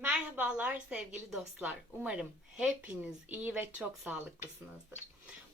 Merhabalar sevgili dostlar. Umarım hepiniz iyi ve çok sağlıklısınızdır.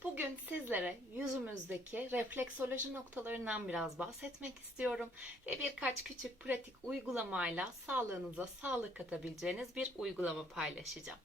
Bugün sizlere yüzümüzdeki refleksoloji noktalarından biraz bahsetmek istiyorum ve birkaç küçük pratik uygulamayla sağlığınıza sağlık katabileceğiniz bir uygulama paylaşacağım.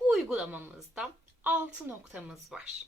Bu uygulamamızda 6 noktamız var.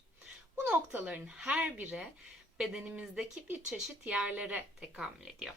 Bu noktaların her biri bedenimizdeki bir çeşit yerlere tekamül ediyor.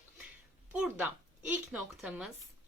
Burada ilk noktamız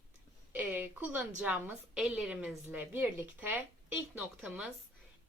e, kullanacağımız ellerimizle birlikte ilk noktamız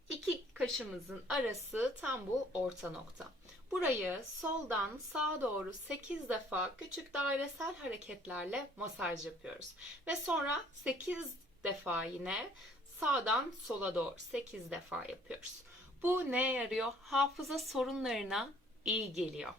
iki kaşımızın arası tam bu orta nokta. Burayı soldan sağa doğru 8 defa küçük dairesel hareketlerle masaj yapıyoruz. Ve sonra 8 defa yine sağdan sola doğru 8 defa yapıyoruz. Bu neye yarıyor? Hafıza sorunlarına iyi geliyor.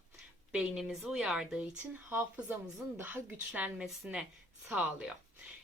Beynimizi uyardığı için hafızamızın daha güçlenmesine sağlıyor.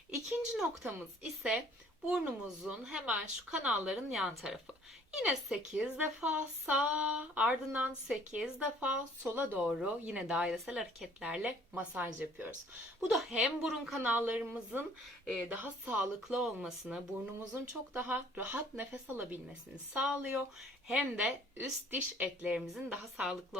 İkinci noktamız ise burnumuzun hemen şu kanalların yan tarafı. Yine 8 defa sağ, ardından 8 defa sola doğru yine dairesel hareketlerle masaj yapıyoruz. Bu da hem burun kanallarımızın e, daha sağlıklı olmasını, burnumuzun çok daha rahat nefes alabilmesini sağlıyor. Hem de üst diş etlerimizin daha sağlıklı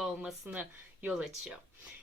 olmasını yol açıyor.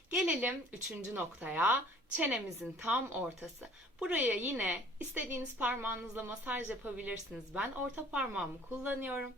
Gelelim üçüncü noktaya. Çenemizin tam ortası. Buraya yine istediğiniz parmağınızla masaj yapabilirsiniz. Ben orta parmağımı kullanıyorum.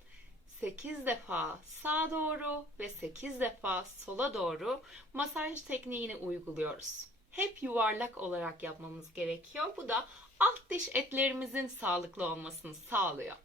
8 defa sağa doğru ve 8 defa sola doğru masaj tekniğini uyguluyoruz. Hep yuvarlak olarak yapmamız gerekiyor. Bu da alt diş etlerimizin sağlıklı olmasını sağlıyor.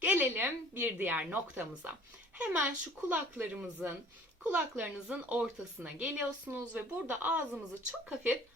Gelelim bir diğer noktamıza. Hemen şu kulaklarımızın, kulaklarınızın ortasına geliyorsunuz ve burada ağzımızı çok hafif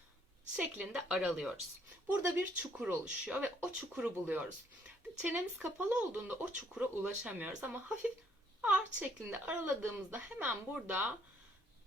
şeklinde aralıyoruz. Burada bir çukur oluşuyor ve o çukuru buluyoruz. Çenemiz kapalı olduğunda o çukura ulaşamıyoruz ama hafif ağaç şeklinde araladığımızda hemen burada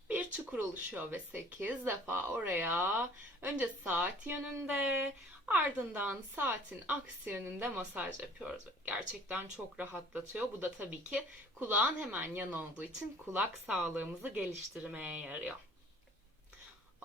bir çukur oluşuyor ve 8 defa oraya önce saat yönünde ardından saatin aksi yönünde masaj yapıyoruz. Gerçekten çok rahatlatıyor. Bu da tabii ki kulağın hemen yan olduğu için kulak sağlığımızı geliştirmeye yarıyor.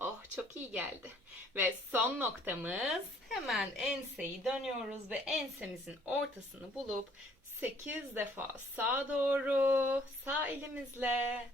Oh çok iyi geldi. Ve son noktamız hemen enseyi dönüyoruz ve ensemizin ortasını bulup 8 defa sağa doğru sağ elimizle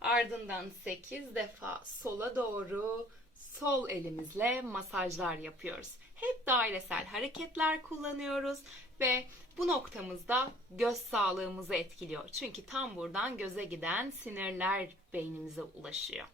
ardından 8 defa sola doğru sol elimizle masajlar yapıyoruz. Hep dairesel hareketler kullanıyoruz ve bu noktamızda göz sağlığımızı etkiliyor. Çünkü tam buradan göze giden sinirler beynimize ulaşıyor.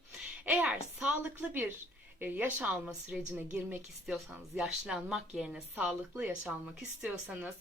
Eğer sağlıklı bir e, yaş alma sürecine girmek istiyorsanız, yaşlanmak yerine sağlıklı yaş almak istiyorsanız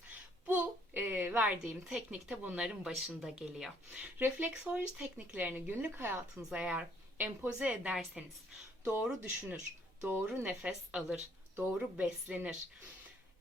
bu e, verdiğim teknikte bunların başında geliyor. Refleksoloji tekniklerini günlük hayatınıza eğer empoze ederseniz doğru düşünür, doğru nefes alır, doğru beslenir.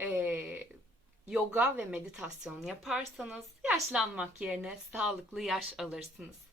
E, yoga ve meditasyon yaparsanız yaşlanmak yerine sağlıklı yaş alırsınız.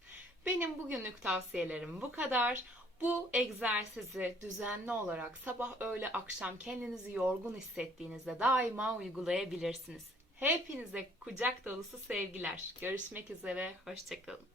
Benim bugünlük tavsiyelerim bu kadar. Bu egzersizi düzenli olarak sabah, öğle, akşam kendinizi yorgun hissettiğinizde daima uygulayabilirsiniz. Hepinize kucak dolusu sevgiler. Görüşmek üzere, hoşçakalın.